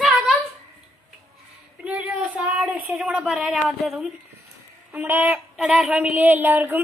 സാധം. പിന്നെ ഒരു സാഡ് വിശേഷം കൂടെ പറയാനാവാത്തതും നമ്മുടെ ഡാഡ് ഫാമിലി എല്ലാവർക്കും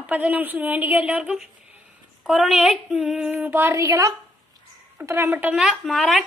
അപ്പത്തിനും വേണ്ടിക്കും എല്ലാവർക്കും കൊറോണയായി പാർട്ടിക്കണം അത്രയും പെട്ടെന്ന് മാറാൻ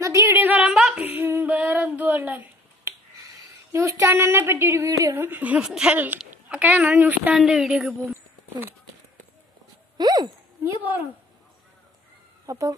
ഇന്നത്തെ വീഡിയോ എന്ന് പറയുമ്പോൾ വേറെ എന്തുമല്ല ന്യൂസ് ചാനലിനെ പറ്റി ഒരു വീഡിയോ ആണ് ഒക്കെ ന്യൂസ് ചാനലിന്റെ വീഡിയോക്ക് പോകും. നീ പോറും അപ്പം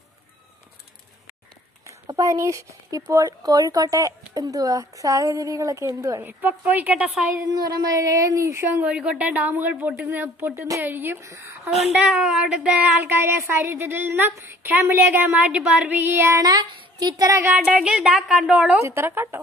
അപ്പൊ അനീഷ് ഇപ്പോൾ കോഴിക്കോട്ടെ എന്തുവാ? സാഹചര്യങ്ങളൊക്കെ എന്തുവാണ്? ഇപ്പൊ കോഴിക്കോട്ടെ സാഹചര്യം എന്ന് പറയുമ്പോൾ നിമിഷവും കോഴിക്കോട്ടെ ഡാമുകൾ പൊട്ടുന്ന പൊട്ടുന്നതായിരിക്കും. അതുകൊണ്ട് അവിടുത്തെ ആൾക്കാരെ സാഹചര്യത്തിൽ നിന്ന് ക്യാമ്പിലേക്ക് മാറ്റി പാർപ്പിക്കുകയാണ്. ചിത്രകാട്ടെങ്കിൽ ദാ കണ്ടോളൂ. ചിത്രക്കാട്ടോ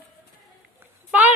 അപ്പോൾ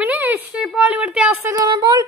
ഇപ്പോൾ ഇപ്പോൾ ഇവിടുത്തെ അവസ്ഥ എന്ന് പറയുമ്പോൾ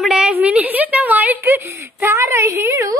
നമ്മുടെ മിനീഷിന്റെ മൈക്ക് താര വീഴു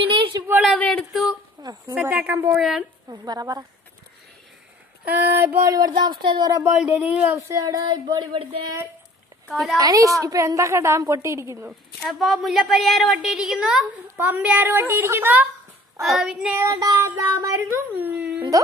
മിനീഷ് ഇപ്പോൾ അത് എടുത്തു. സെറ്റാക്കാൻ പോവുകയാണ്. ഇപ്പോൾ ഇവിടുത്തെ അവസ്ഥ എന്ന് പറയുമ്പോൾ ഡൽഹി അവസ്ഥയാണ്. ഇപ്പോൾ ഇവിടുത്തെ ഇപ്പൊ എന്തൊക്കെ ഡാം പൊട്ടിയിരിക്കുന്നു? അപ്പൊ മുല്ലപ്പരിയാറ് പൊട്ടിയിരിക്കുന്നു. പമ്പയാറ് പൊട്ടിയിരിക്കുന്നു. പിന്നെ ഡാമായിരുന്നു? എന്തോ?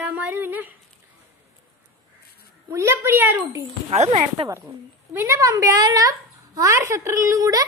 ഡാമാര് പിന്നെ? മുല്ലപ്പരിയാറ് പൊട്ടിയിരിക്കുന്നു. അത് നേരത്തെ പറഞ്ഞു. പിന്നെ പമ്പയാറ് ഡാം. ആറ് ഷട്ടറിലും കൂടെ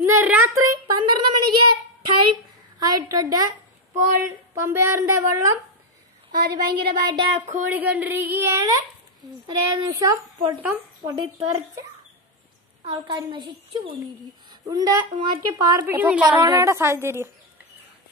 ഇന്ന് രാത്രി പന്ത്രണ്ട് മണിക്ക് ടൈം ആയിട്ടുണ്ട്. ഇപ്പോൾ പമ്പയാറിന്റെ വെള്ളം അതിഭയങ്കരമായിട്ട് കൂടിക്കൊണ്ടിരിക്കുകയാണ്. ഒരേ നിമിഷം പൊട്ടം പൊട്ടിത്തെറിച്ച് ആൾക്കാർ നശിച്ചു പോന്നിരിക്കും ഉണ്ട് മാറ്റി പാർപ്പിക്കുന്നില്ല കൊറോണയുടെ സാഹചര്യം.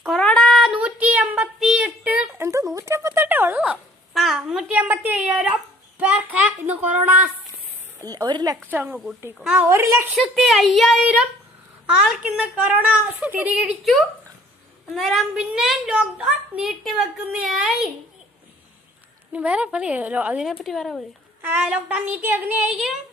കൊറോണ നൂറ്റി അമ്പത്തി എട്ട് എന്ത് നൂറ്റി അമ്പത്തി എട്ട് ഉള്ളോ? ആ നൂറ്റി അമ്പത്തി ഏഴായിരം പേർക്ക് ഇന്ന് കൊറോണ ഒരു ലക്ഷം അങ്ങ് കൂട്ടിക്കോ. ആ ഒരു ലക്ഷത്തി അയ്യായിരം ആൾക്കിന്ന് കൊറോണ സ്ഥിരീകരിച്ചു. അന്നേരം പിന്നെ ലോക്ക്ഡൌൺ നീട്ടിവെക്കുന്നതായി വേറെ പറയോ അതിനെ പറ്റി വേറെ പറയോ ലോക്ക്ഡൌൺ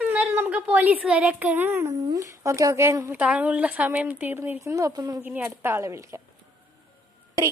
അന്നേരം നമുക്ക് പോലീസുകാരെ കാണും. Okay okay. താങ്കളുടെ സമയം തീർന്നിരിക്കുന്നു. അപ്പൊ നമുക്ക് ഇനി അടുത്ത ആളെ വിളിക്കാം. ശരി.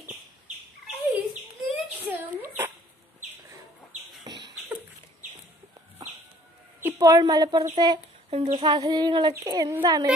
ഇപ്പോൾ മലപ്പുറത്തെ എന്തോ സാഹചര്യങ്ങളൊക്കെ എന്താണ്?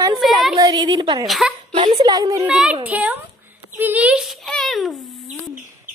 മനസ്സിലാകുന്ന രീതിയിൽ പറയണം. മനസ്സിലാകുന്ന രീതിയിൽ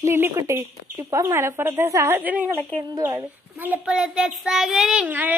ലില്ലിക്കുട്ടി ഇപ്പൊ മലപ്പുറത്തെ സാഹചര്യങ്ങളൊക്കെ എന്തുവാണ്? മലപ്പുറത്തെ സാഹചര്യങ്ങൾ.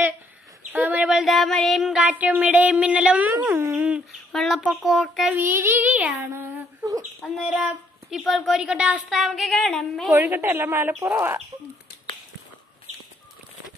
മലപ്പുറത്തെ മഴയും കാറ്റും ഇടയും മിന്നലും വെള്ളപ്പൊക്കവും ഒക്കെ വീഴുകയാണ്. അന്നേരം ഇപ്പോൾ കോഴിക്കോട്ടെ അവസ്ഥ നമുക്ക് കാണാം. കോഴിക്കോട്ടെ അല്ല മലപ്പുറമാ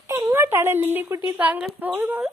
എങ്ങോട്ടാണ് ലില്ലിക്കുട്ടി താങ്കൾ പോകുന്നത്?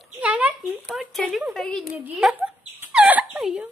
അയ്യോ.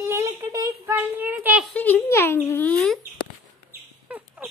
ലളിക്കട്ടെ പള്ളിയുടെ ഞാൻ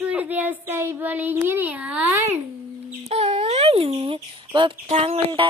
ഇവിടുത്തെ അവസ്ഥ ഇപ്പോൾ ഇങ്ങനെയാണ് താങ്കളുടെ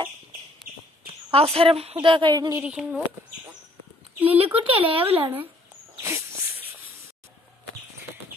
അവസരം ഇതാ കഴിഞ്ഞിരിക്കുന്നു. ലില്ലിക്കുട്ടി ലേവലാണ്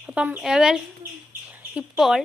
അപ്പം എവൽ ഇപ്പോൾ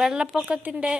വെള്ളപ്പൊക്കത്തിന്റെ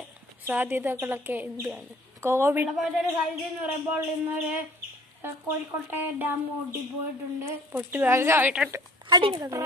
സാധ്യതകളൊക്കെ എന്താണ്? കോവിഡ് സാധ്യത എന്ന് പറയുമ്പോൾ ഇന്നൊരു കോഴിക്കോട്ടെ ഡാം പൊട്ടിപ്പോയിട്ടുണ്ട്. പൊട്ടി ഷട്ടർ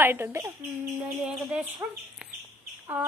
ആയിട്ടുണ്ട്. എന്തായാലും ഏകദേശം ആ,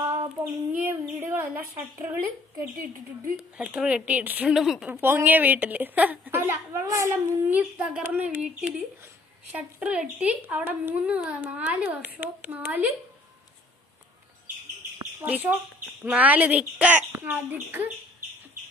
വീടുകളല്ല ഷട്ടറുകൾ കെട്ടിയിട്ടിട്ടുണ്ട്. ഷട്ടർ കെട്ടിയിട്ടുണ്ട് പൊങ്ങിയ വീട്ടിൽ. അല്ല വെള്ളമെല്ലാം മുങ്ങി തകർന്ന വീട്ടിൽ ഷട്ടർ കെട്ടി അവിടെ മൂന്ന് നാല് വർഷം നാല് വർഷം നാല് ദിക്ക്. അതിക്ക്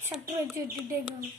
ഷട്ടർ വെച്ച് കെട്ടിട്ടേക്കാണ്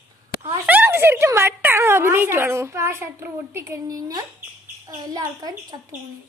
ശരിക്കും വട്ടാണോ അഭിനയിക്കുവാണോ? ആ ഷട്ടർ പൊട്ടിക്കഴിഞ്ഞ് കഴിഞ്ഞാൽ എല്ലാ ആൾക്കാരും ചത്തുപോയി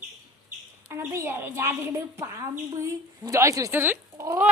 അങ്ങനത്തെ ജാതികട് പാമ്പ്. ഓ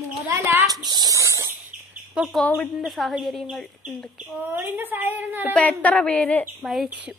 മുതല. ഇപ്പൊ കോവിഡിന്റെ സാഹചര്യങ്ങൾ എന്തൊക്കെ? സാഹചര്യം ഇപ്പൊ എത്ര പേര് മരിച്ചു?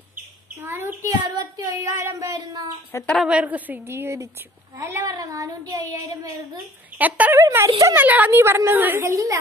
നാനൂറ്റി അറുപത്തി അയ്യായിരം പേരുന്ന. എത്ര പേർക്ക് സ്ഥിരീകരിച്ചു? അതല്ല പറഞ്ഞ നാനൂറ്റി അയ്യായിരം പേർക്ക്. എത്ര പേര് മരിച്ചെന്നല്ലടാ നീ പറഞ്ഞത്? അല്ല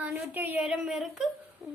നാനൂറ്റി അയ്യായിരം പേർക്ക്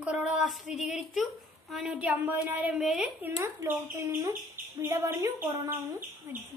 കൊറോണ സ്ഥിരീകരിച്ചു. നാനൂറ്റി അമ്പതിനായിരം പേര് ഇന്ന് ലോകത്തിൽ നിന്നും വിട പറഞ്ഞു കൊറോണ വന്ന് മരിച്ചു.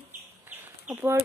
അപ്പോൾ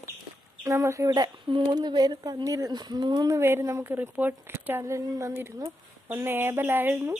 നമുക്കിവിടെ മൂന്ന് പേര് തന്നിരുന്നു. മൂന്ന് പേര് നമുക്ക് റിപ്പോർട്ട് ചാനലിൽ നിന്ന് തന്നിരുന്നു. ഒന്ന് ഏബലായിരുന്നു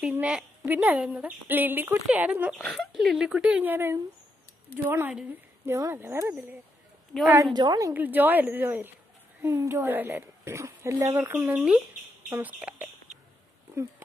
പിന്നെ പിന്നെ ആരായിരുന്നടാ? ലില്ലിക്കുട്ടിയായിരുന്നു ലില്ലിക്കുട്ടി കഴിഞ്ഞായിരുന്നു ജോൺ ആയിരുന്നു. ജോൺ അല്ല വേറെ ഇതില്ലേ ജോൺ എങ്കിൽ ജോയൽ ജോയൽ. ജോയലായിരുന്നു. എല്ലാവർക്കും നന്ദി. നമസ്കാരം.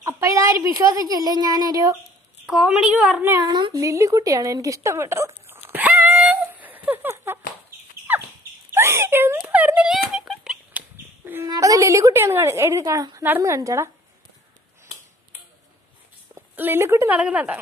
അപ്പൊ ഇതാരും വിശ്വസിച്ചില്ല? ഞാനൊരു കോമഡിക്ക് പറഞ്ഞതാണ്. ലില്ലിക്കുട്ടിയാണ് എനിക്ക് ഇഷ്ടപ്പെട്ടത് അത് ലില്ലിക്കുട്ടിയാണ് എഴുതി നടന്നു കാണിച്ചടാ. ലില്ലിക്കുട്ടി നടക്കുന്നുണ്ടോ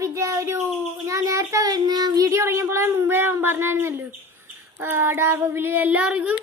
പിന്നെ ഒരു ഞാൻ നേരത്തെ വീഡിയോ ഇറങ്ങിയപ്പോഴേ മുമ്പേ പറഞ്ഞായിരുന്നല്ലോ. ഡാർബിൽ എല്ലാവർക്കും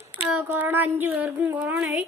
കൊറോണ അഞ്ചു പേർക്കും കൊറോണയായി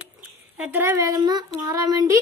എത്രയും വേഗം മാറാൻ വേണ്ടി?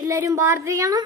എല്ലാവരും പ്രാർത്ഥിക്കണം.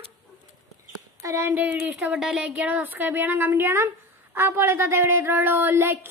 എന്റെ വീഡിയോ ഇഷ്ടപ്പെട്ടാൽ ലൈക്ക് ചെയ്യണം സബ്സ്ക്രൈബ് ചെയ്യണം കമന്റ് ചെയ്യണം. അപ്പോൾ ഇന്നത്തെ വീഡിയോ ലൈക്ക്